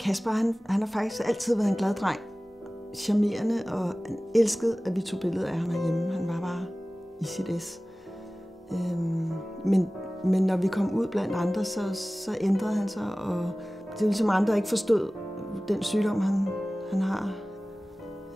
Kasper, han, han har faktisk altid været en glad dreng. Charmerende, og han elskede, at vi tog billeder af ham herhjemme. Han var bare i sit S. Øhm, men, men når vi kom ud blandt andre, så, så ændrede han sig, og det er ligesom andre ikke forstod den sygdom, han, han har.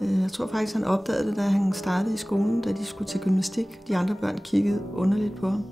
Øh, jeg tror faktisk, han opdagede det, da han startede i skolen, da de skulle til gymnastik. De andre børn kiggede underligt på ham.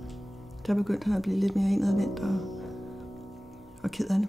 Der begyndte han at blive lidt mere indadvendt og, og ked af det.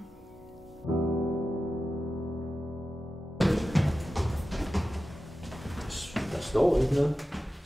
Står ikke noget.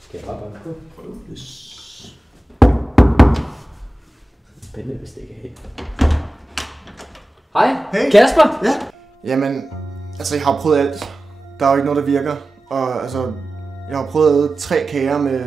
Skal jeg bare banke på? Prøv det. Spændende, hvis det ikke er helt. Hej, Hey. Kasper! Ja. Jamen, altså jeg har prøvet alt. Der er jo ikke noget, der virker. Og altså, jeg har prøvet at æde tre kager med,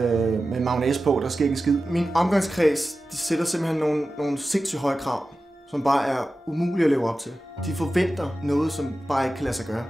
med mayonnaise på, der sker ikke en skid. Min omgangskreds, de sætter simpelthen nogle, nogle sindssygt høje krav, som bare er umulige at leve op til. De forventer noget, som bare ikke kan lade sig gøre.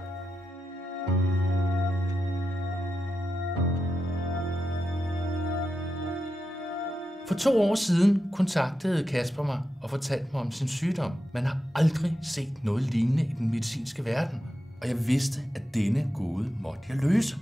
For to år siden kontaktede Kasper mig og fortalte mig om sin sygdom. Man har aldrig set noget lignende i den medicinske verden. Og jeg vidste, at denne gåde måtte jeg løse.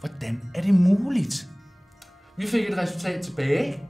Hvordan er det muligt? Vi fik et resultat tilbage.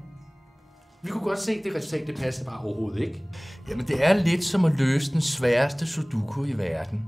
Vi kunne godt se, at det resultat det passede bare overhovedet ikke. Jamen, det er lidt som at løse den sværeste sudoku i verden.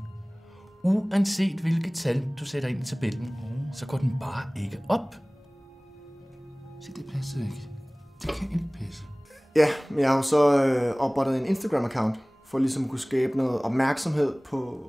Uanset hvilket tal du sætter ind i tabellen, så går den bare ikke op. Se, det passede ikke. Det kan ikke passe. Ja, men jeg har jo så øh, oprettet en Instagram-account, for ligesom at kunne skabe noget opmærksomhed på,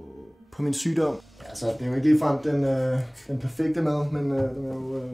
på min sygdom. Altså, det er jo ikke ligefrem den, øh, den perfekte mad, men øh, den er jo... Øh...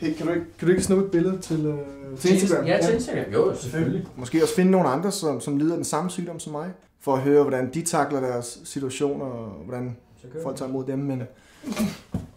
Hey, kan du ikke, kan du ikke snuppe et billede til, øh, til Instagram? Ja, til Instagram. Jo, selvfølgelig. Måske også finde nogle andre, som, som lider af den samme sygdom som mig, for at høre, hvordan de takler deres situation, og hvordan folk tager imod dem, men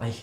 Ej,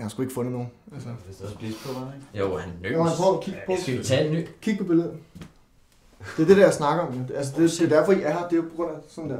jeg har sgu ikke fundet nogen. Altså. Hvis der er split på, var ikke? jo, han nøs. Jo, han prøver at kigge på, Skal vi tage en ny? kig på billedet. Det er det, der jeg snakker om. Altså, det, det er derfor, I er her. Det er jo på grund af sådan der.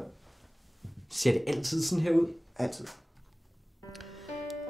Ser det altid sådan her ud? Altid.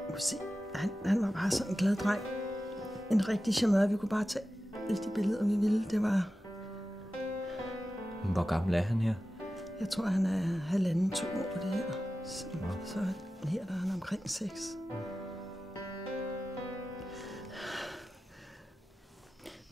Du se, han, han var bare sådan en glad dreng. En rigtig charmeur. Vi kunne bare tage alle de billeder, vi ville. Det var, Hvor gammel er han her? jeg tror, han er halvanden, to år på det her. Så, så her der er han omkring seks.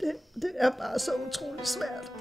Det, det er bare så utroligt svært.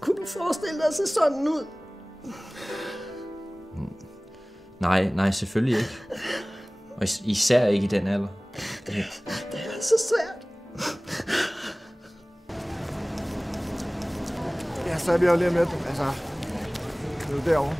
Kunne du forestille dig at se sådan ud? Nej, nej, selvfølgelig ikke. Og is- især ikke i den alder. Det er så svært. Ja, så er vi jo lige om lidt. Altså, det er jo derovre.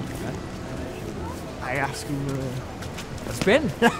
Ej, jeg er sgu... Øh, Spændende. jeg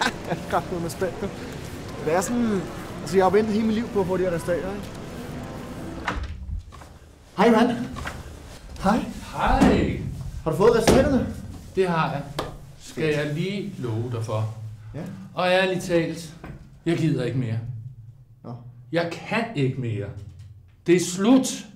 er med spændt. Det er sådan... Altså, jeg har ventet hele mit liv på at få de her resultater, ikke? Hej, mand. Hej. Hej! Har du fået resultaterne? Det har jeg. Skal jeg lige love dig for. Ja. Og ærligt talt, jeg gider ikke mere. Nå. Jeg kan ikke mere. Det er slut.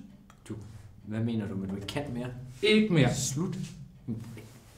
Hvad mener du med, du ikke kan mere? Ikke mere. Slut.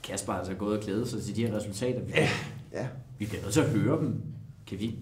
Kasper har altså gået og glædet sig til de her resultater. Vi, Ja. vi bliver nødt til at høre dem. Kan vi...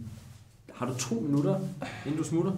Har du to minutter, inden du smutter?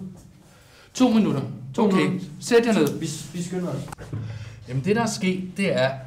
To minutter. To Okay, minutter. sæt jer ned. Vi, vi skynder os. Jamen det, der er sket, det er,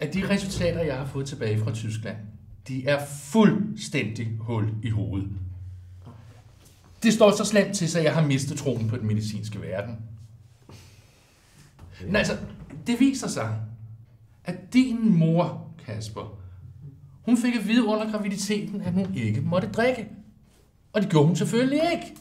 at de resultater, jeg har fået tilbage fra Tyskland, de er fuldstændig hul i hovedet. Det står så slemt til, så jeg har mistet troen på den medicinske verden. Men altså, det viser sig, at din mor, Kasper, hun fik at vide under graviditeten, at hun ikke måtte drikke. Og det gjorde hun selvfølgelig ikke.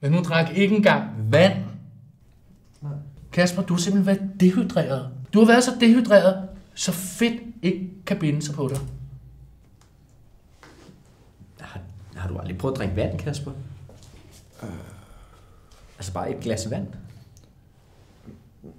Men hun drak ikke engang vand. Kasper, du har simpelthen været dehydreret. Du har været så dehydreret, så fedt ikke kan binde sig på dig. Har, har du aldrig prøvet at drikke vand, Kasper? Uh. Altså bare et glas vand?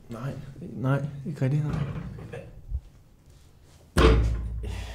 Nej, nej, ikke rigtig. Nej.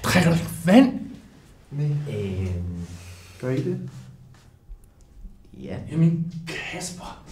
Drikker du ikke vand? Nej. Øhm, straighte. Ja. Jamen, Kasper.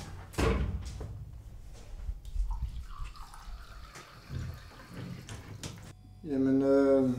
Jamen, øh,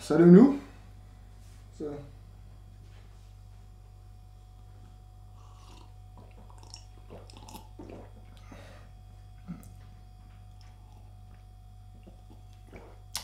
så er det jo nu. Så.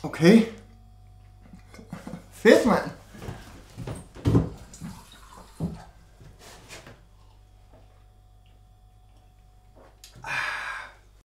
Okay. Fedt, mand.